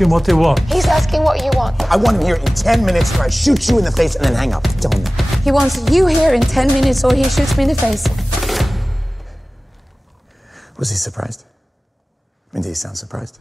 asking what they want. He's asking what you want. I want him here in 10 minutes or I shoot you in the face and then hang up. Tell him that. He wants you here in 10 minutes or he shoots me in the face. Was he surprised? I mean, did he sound surprised?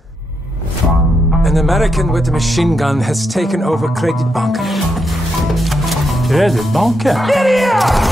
An American with a machine gun has taken over Kreditbanken. Kreditbanken? Has he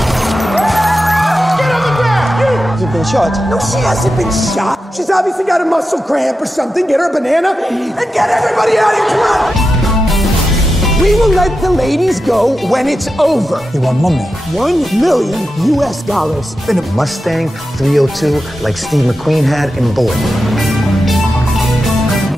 been shot? No, she hasn't been shot. She's obviously got a muscle cramp or something. Get her a banana and get everybody out of here. Come on. We will let the ladies go when it's over. You want money? One million US dollars. In a Mustang 302 like Steve McQueen had in Bullitt.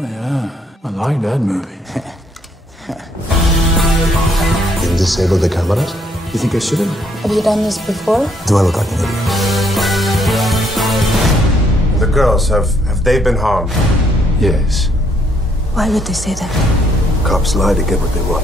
Oh, I like that movie. You disable the cameras? You think I should have? Have you done this before? Do I look like an idiot? The girls, have, have they been harmed? Yes. Why would they say that? Cops lie to get what they want.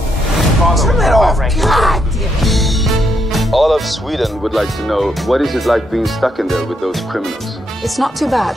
Turn that off. God damn. All of Sweden would like to know what is it like being stuck in there with those criminals? It's not too bad.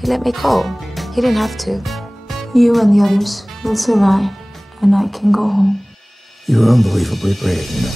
He let me go. He didn't have to. You and the others will survive, and I can go home. You're unbelievably brave, you know.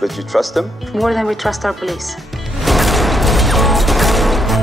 But you trust them? More than we trust our police.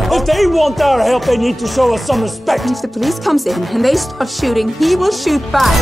If they want our help, they need to show us some respect. If the police comes in and they start shooting, he will shoot back.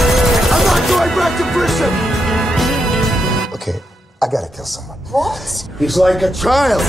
I'm not going back to prison. Okay, I gotta kill someone. What? He's like a child.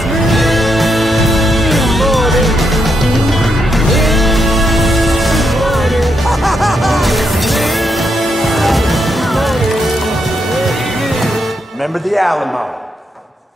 Remember the Alamo.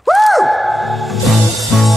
Woo!